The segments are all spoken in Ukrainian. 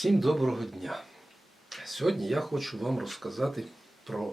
Всім доброго дня! Сьогодні я хочу вам розказати про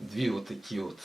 дві отакі от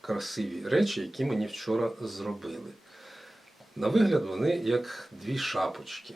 красиві речі, які мені вчора зробили. На вигляд вони як дві шапочки.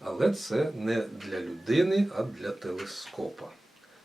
Але це не для людини, а для телескопа.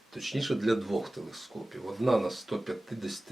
Точніше, для двох телескопів. Одна на 150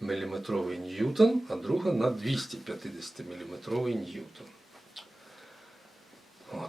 мм Ньютон, а друга на 250 мм Ньютон.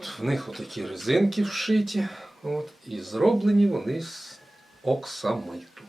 От, в них отакі резинки вшиті, от, і зроблені вони з оксамиту.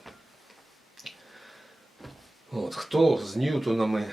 От, хто з Ньютонами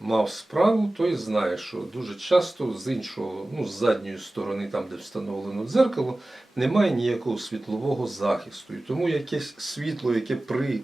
мав справу, той знає, що дуже часто з іншого, ну, з задньої сторони, там, де встановлено дзеркало, немає ніякого світлового захисту. І тому якесь світло, яке при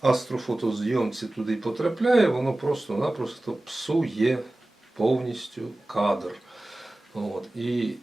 астрофотозйомці туди потрапляє, воно просто-напросто псує повністю кадр. От. І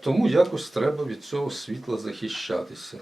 тому якось треба від цього світла захищатися.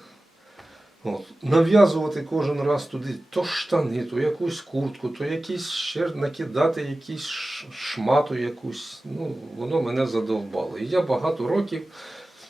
От. Нав'язувати кожен раз туди то штани, то якусь куртку, то якісь ще накидати якісь шмату якусь. Ну, воно мене задовбало. І я багато років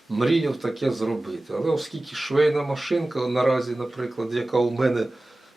мріяв таке зробити. Але оскільки швейна машинка наразі, наприклад, яка у мене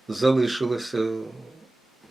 залишилася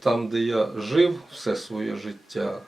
там, де я жив все своє життя.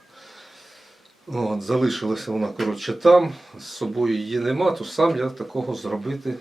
От, залишилася вона, коротше, там, з собою її нема, то сам я такого зробити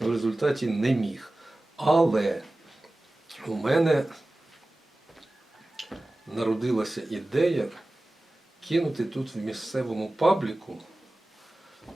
в результаті не міг. Але у мене народилася ідея кинути тут в місцевому пабліку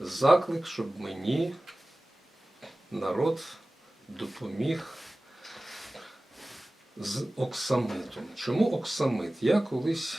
заклик, щоб мені народ допоміг з оксамитом. Чому оксамит? Я колись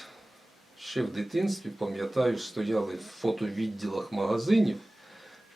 ще в дитинстві, пам'ятаю, стояли в фотовідділах магазинів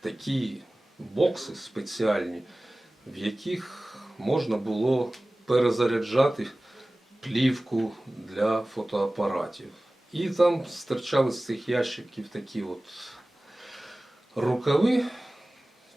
такі бокси спеціальні, в яких можна було перезаряджати плівку для фотоапаратів. І там стирчали з цих ящиків такі от рукави,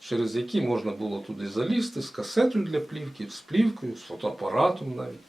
через які можна було туди залізти з касетою для плівки, з плівкою, з фотоапаратом навіть.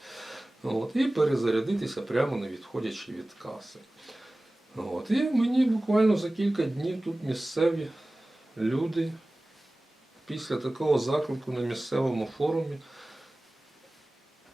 От, і перезарядитися прямо не відходячи від каси. От, і мені буквально за кілька днів тут місцеві люди після такого заклику на місцевому форумі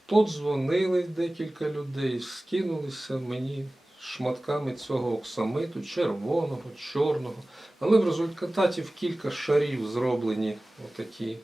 подзвонили декілька людей, скинулися мені шматками цього оксамиту, червоного, чорного. Але в результаті в кілька шарів зроблені отакі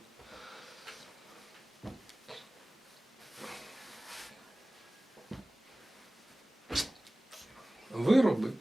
вироби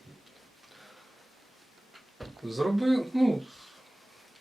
зроби, ну,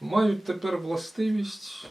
мають тепер властивість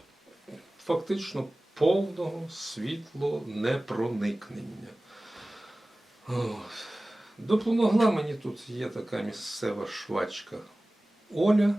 фактично повного світлонепроникнення. От. Допомогла мені тут є така місцева швачка Оля,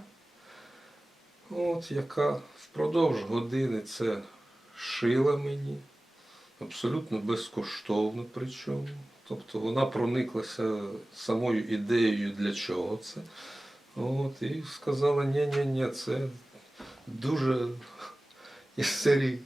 от, яка впродовж години це шила мені, абсолютно безкоштовно причому. Тобто вона прониклася самою ідеєю, для чого це. От, і сказала, ні-ні-ні, це дуже із серії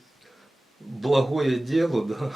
благое діло, да?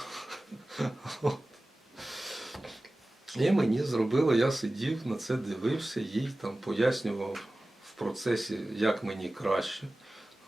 І мені зробило, я сидів на це дивився, їй там пояснював в процесі, як мені краще.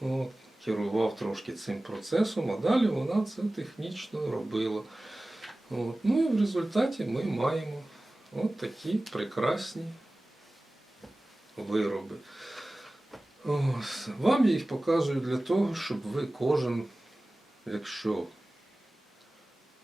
От, керував трошки цим процесом, а далі вона це технічно робила. От. Ну і в результаті ми маємо от такі прекрасні вироби. Ось. Вам я їх показую для того, щоб ви кожен, якщо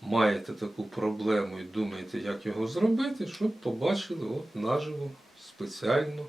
маєте таку проблему і думаєте, як його зробити, щоб побачили от наживо спеціально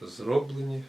зроблені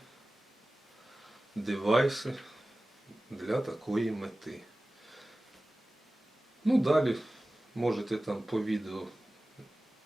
девайси для такої мети. Ну, далі можете там по відео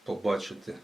побачити,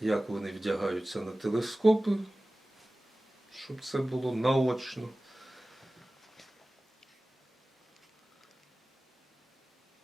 як вони вдягаються на телескопи, щоб це було наочно.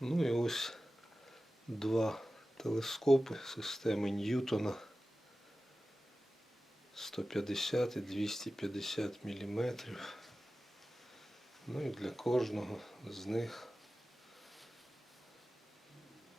Ну і ось два телескопи системи Ньютона 150 і 250 мм. Ну і для кожного з них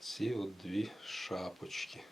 ці от дві шапочки,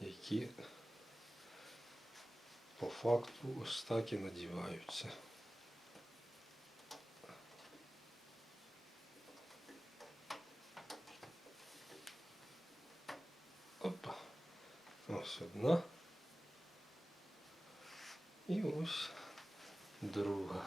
які по факту ось так і надіваються. Опа. Ось одна. І ось друга.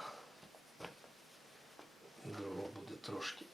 Друга буде трошки.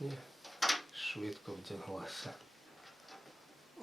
Ні, швидко вдяглася.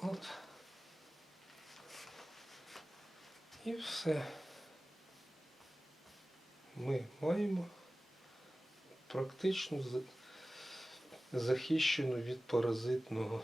От. І все. Ми маємо практично захищену від паразитного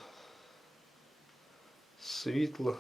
світла.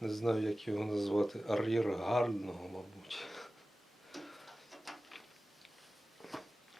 Не знаю, як його назвати, ар'єргардного, мабуть.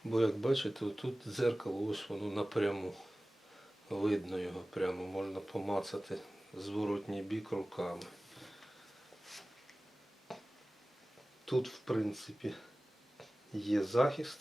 Бо як бачите, тут дзеркало, ось воно напряму. Видно його прямо, можна помацати зворотній бік руками. Тут, в принципі, є захист,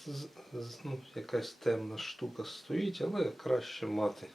ну, якась темна штука стоїть, але краще мати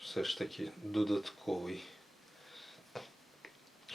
все ж таки додатковий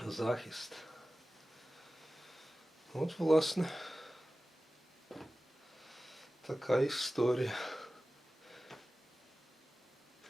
захист. От, власне, така історія.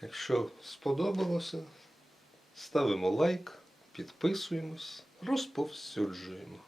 Якщо сподобалося, ставимо лайк, підписуємось, розповсюджуємо.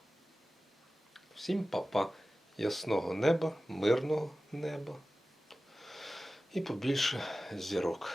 Всім папа, ясного неба, мирного неба і побільше зірок.